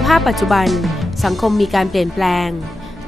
สภาพปัจจุบัน สังคมมีการเปลี่ยนแปลง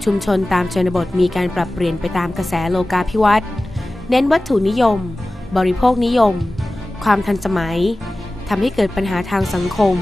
ชุมชนตามชนบทมีการปรับเปลี่ยนไปตามกระแสโลกาภิวัตน์เน้นวัตถุนิยม บริโภคนิยม ความทันสมัยทำให้เกิดปัญหาทางสังคม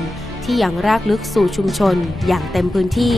ที่อย่างรากลึกสู่ชุมชนอย่างเต็มพื้นที่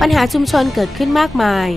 ปัญหาชุมชนเกิดขึ้นมากมาย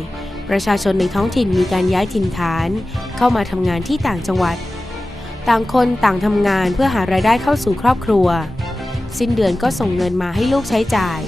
ประชาชนในท้องถิ่นมีการย้ายถิ่นฐาน เข้ามาทำงานที่ต่างจังหวัด ต่างคนต่างทำงานเพื่อหารายได้เข้าสู่ครอบครัว สิ้นเดือนก็ส่งเงินมาให้ลูกใช้จ่าย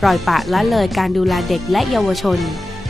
ปล่อยปะละเลยการดูแลเด็กและเยาวชน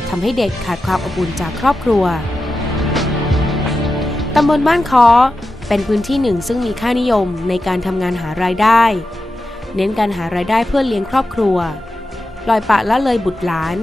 ทำให้เด็กขาดความอบอุ่นจากครอบครัวตำบลบ้านคอเป็นพื้นที่หนึ่งซึ่งมีค่านิยมในการทำงานหารายได้ เน้นการหารายได้เพื่อเลี้ยงครอบครัวปล่อยปะละเลยบุตรหลาน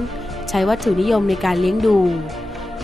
ใช้วัตถุนิยมในการเลี้ยงดู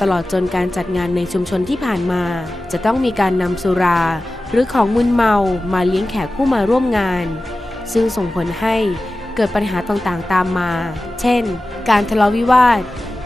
ตลอดจนการจัดงานในชุมชนที่ผ่านมา จะต้องมีการนำสุรา หรือของมึนเมามาเลี้ยงแขกผู้มาร่วมงาน ซึ่งส่งผลให้เกิดปัญหาต่างๆตามมา เช่น การทะเลาะวิวาท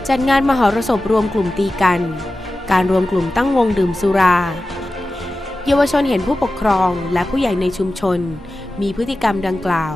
จัดงานมหรสพรวมกลุ่มตีกัน การรวมกลุ่มตั้งวงดื่มสุรา เยาวชนเห็นผู้ปกครองและผู้ใหญ่ในชุมชน มีพฤติกรรมดังกล่าว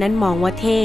นั้นมองว่าเท่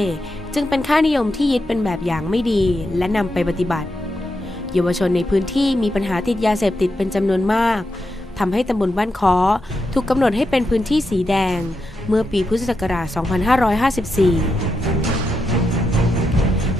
จึงเป็นค่านิยมที่ยึดเป็นแบบอย่างไม่ดีและนำไปปฏิบัติ เยาวชนในพื้นที่มีปัญหาติดยาเสพติดเป็นจำนวนมากทำให้ตำบลบ้านคอถูกกำหนดให้เป็นพื้นที่สีแดง เมื่อปีพุทธศักราช 2554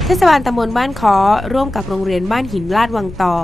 เทศบาลตำบลบ้านคอร่วมกับโรงเรียนบ้านหินลาดวังต่อ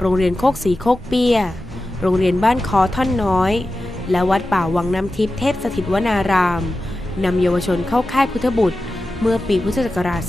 โรงเรียนโคกสีโคกเปี้ย โรงเรียนบ้านคอท่อนน้อย และวัดป่าวังน้ำทิพย์เทพสถิตวนารามนำเยาวชนเข้าค่ายพุทธบุตร เมื่อปีพุทธศักราช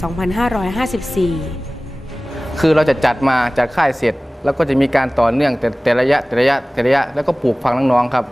2554 คือเราจะจัดมาจัดค่ายเสร็จ แล้วก็จะมีการต่อเนื่องแต่แต่ระยะแต่ระยะแต่ระยะแล้วก็ปลูกฝังน้องๆครับ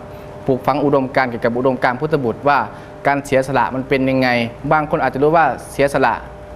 ปลูกฝังอุดมการณ์เกี่ยวกับอุดมการณ์พุทธบุตรว่าการเสียสละมันเป็นยังไง บางคนอาจจะรู้ว่าเสียสละ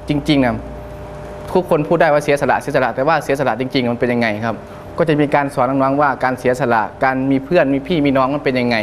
จริงๆนะทุกคนพูดได้ว่าเสียสละเสียสละแต่ว่าเสียสละจริงๆ มันเป็นยังไงครับ ก็จะมีการสอนน้องๆว่าการเสียสละการมีเพื่อนมีพี่มีน้องมันเป็นยังไง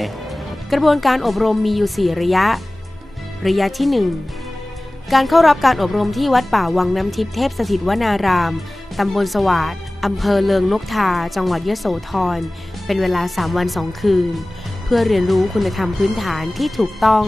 กระบวนการอบรมมีอยู่ 4 ระยะ ระยะที่ 1 การเข้ารับการอบรมที่วัดป่าวังน้ำทิพย์เทพสถิตวนาราม ตำบลสวาดอำเภอเลิงนกทา จังหวัดยโสธร เป็นเวลา 3 วัน 2 คืน เพื่อเรียนรู้คุณธรรมพื้นฐานที่ถูกต้อง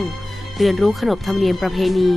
เรียนรู้ขนบธรรมเนียมประเพณี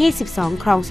22ครอง 14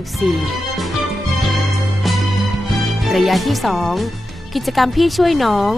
ระยะที่ 2 กิจกรรมพี่ช่วยน้อง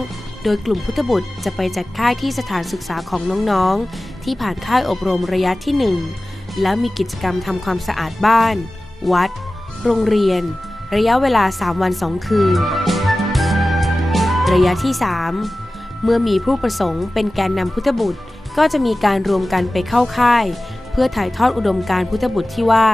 โดยกลุ่มพุทธบุตรจะไปจัดค่ายที่สถานศึกษาของน้องๆ ที่ผ่านค่ายอบรมระยะที่ 1 แล้วมีกิจกรรมทำความสะอาดบ้าน วัด โรงเรียน ระยะเวลา 3 วัน 2 คืน ระยะที่ 3 เมื่อมีผู้ประสงค์เป็นแกนนำพุทธบุตร ก็จะมีการรวมกันไปเข้าค่าย เพื่อถ่ายทอดอุดมการพุทธบุตรที่ว่า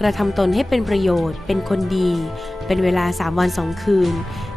กระทำตนให้เป็นประโยชน์ เป็นคนดี เป็นเวลา 3 วัน 2 คืน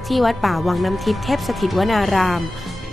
ที่วัดป่าวังน้ำทิพย์เทพสถิตวนาราม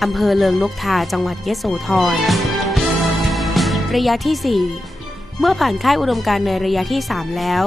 อำเภอเลิงนกทาจังหวัดยะโสธรระยะที่ 4 เมื่อผ่านค่ายอุดมการในระยะที่ 3 แล้ว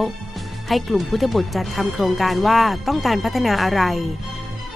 ให้กลุ่มพุทธบุตรจัดทำโครงการว่าต้องการพัฒนาอะไร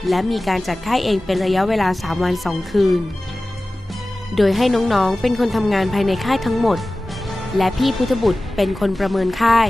และมีการจัดค่ายเองเป็นระยะเวลา 3 วัน 2 คืน โดยให้น้องๆ เป็นคนทำงานภายในค่ายทั้งหมด และพี่พุทธบุตรเป็นคนประเมินค่าย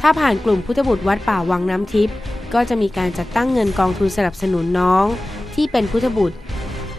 ถ้าผ่านกลุ่มพุทธบุตรวัดป่าวังน้ำทิพย์ก็จะมีการจัดตั้งเงินกองทุนสนับสนุนน้อง ที่เป็นพุทธบุตร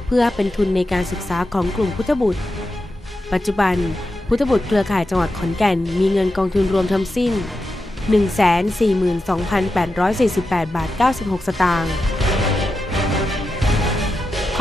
เพื่อเป็นทุนในการศึกษาของกลุ่มพุทธบุตร ปัจจุบันพุทธบุตรเครือข่ายจังหวัดขอนแก่น มีเงินกองทุนรวมทั้งสิ้น 142,848 บาท 96 สตางค์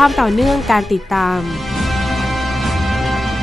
ความต่อเนื่องการติดตาม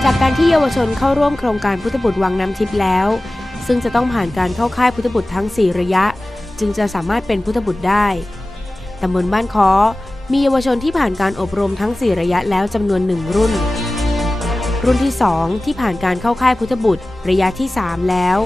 จากการที่เยาวชนเข้าร่วมโครงการพุทธบุตรวังน้ำทิพย์แล้ว ซึ่งจะต้องผ่านการเข้าค่ายพุทธบุตรทั้ง 4 ระยะ จึงจะสามารถเป็นพุทธบุตรได้ตำบลบ้านคอมีเยาวชนที่ผ่านการอบรมทั้ง 4 ระยะแล้วจำนวน 1 รุ่น รุ่นที่ 2 ที่ผ่านการเข้าค่ายพุทธบุตรระยะที่ 3 แล้ว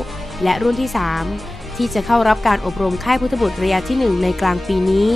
และรุ่นที่ 3 ที่จะเข้ารับการอบรมค่ายพุทธบุตรระยะที่ 1 ในกลางปีนี้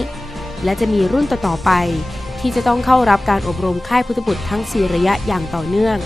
และจะมีรุ่นต่อๆไป ที่จะต้องเข้ารับการอบรมค่ายพุทธบุตรทั้ง 4 ระยะอย่างต่อเนื่อง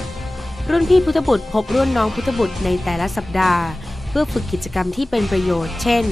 รุ่นพี่พุทธบุตรพบรุ่นน้องพุทธบุตรในแต่ละสัปดาห์ เพื่อฝึกกิจกรรมที่เป็นประโยชน์ เช่น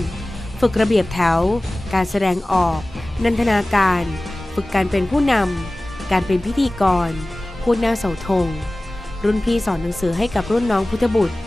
ฝึกระเบียบแถว การแสดงออก นันทนาการ ฝึกการเป็นผู้นำการเป็นพิธีกร พูดหน้าเสาธง รุ่นพี่สอนหนังสือให้กับรุ่นน้องพุทธบุตร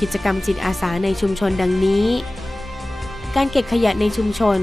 กิจกรรมจิตอาสาในชุมชนดังนี้ การเก็บขยะในชุมชน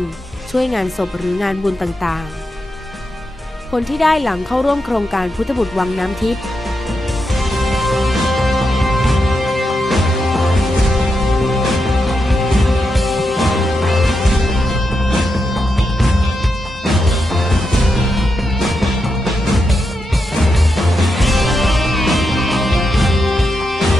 ช่วยงานศพหรืองานบุญต่างๆ ผลที่ได้หลังเข้าร่วมโครงการพุทธบุตรวังน้ำทิพย์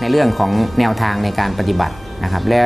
ในเรื่องของแนวทางในการปฏิบัตินะครับและ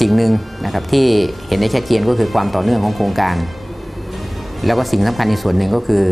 สิ่งหนึ่งนะครับที่เห็นได้ชัดเจนก็คือความต่อเนื่องของโครงการ แล้วก็สิ่งสำคัญในส่วนหนึ่งก็คือ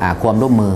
อความร่วมมือ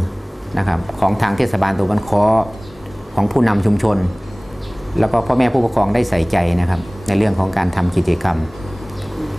นะครับของทางเทศบาลตัวบันคอของผู้นำชุมชน แล้วก็พ่อแม่ผู้ปกครองได้ใส่ใจนะครับในเรื่องของการทำกิจกรรม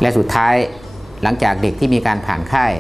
และสุดท้ายหลังจากเด็กที่มีการผ่านค่าย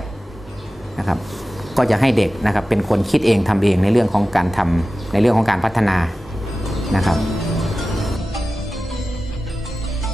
นะครับก็จะให้เด็กนะครับเป็นคนคิดเองทำเองในเรื่องของการทำในเรื่องของการพัฒนานะครับ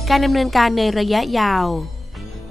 การดำเนินการในระยะยาว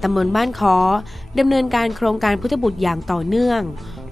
ตำบลบ้านคอดำเนินการโครงการพุทธบุตรอย่างต่อเนื่อง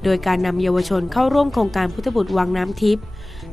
โดยการนำเยาวชนเข้าร่วมโครงการพุทธบุตรวังน้ำทิพย์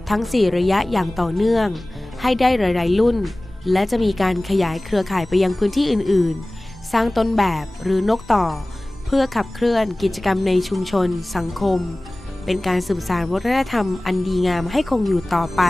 ทั้ง 4 ระยะอย่างต่อเนื่อง ให้ได้หลาย ๆ รุ่น และจะมีการขยายเครือข่ายไปยังพื้นที่อื่น ๆ สร้างต้นแบบหรือนกต่อ เพื่อขับเคลื่อนกิจกรรมในชุมชน สังคม เป็นการสืบสานวัฒนธรรมอันดีงามให้คงอยู่ต่อไป